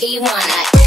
I wanna.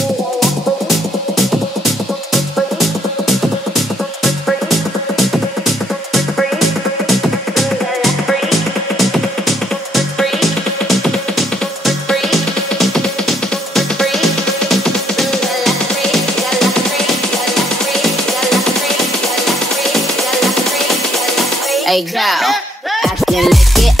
Hey girl, I can lick it.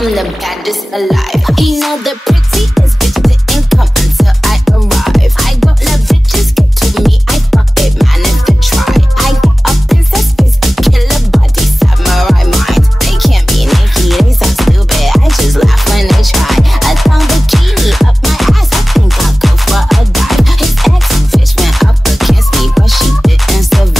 I'm the baddest alive. You know the prettiest.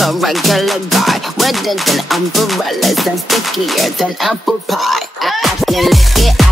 a regular guy. Wetter than umbrellas and stickier than apple pie. I, I can lick it.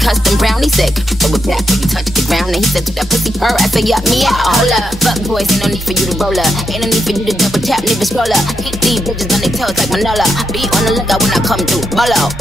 Custom brownie sick. So with that, you touch the ground and he said to that pussy purr, I said, yup, me out. Hold up, fuck boys, ain't no need for you to roll up. Ain't no need for you to double tap, nigga scroll up. Keep these bitches on their toes like Manolo. Be on the lookout when I come through. Bolo.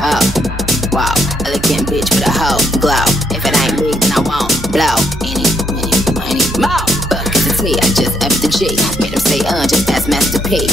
Oh, wow. Elegant bitch with a hoe. Glow. If it ain't big, then I won't blow. Any, any, any more. Fuck, it's me, I just F the G. Made him say, uh, just ask Master P.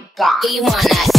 my God. he wanna?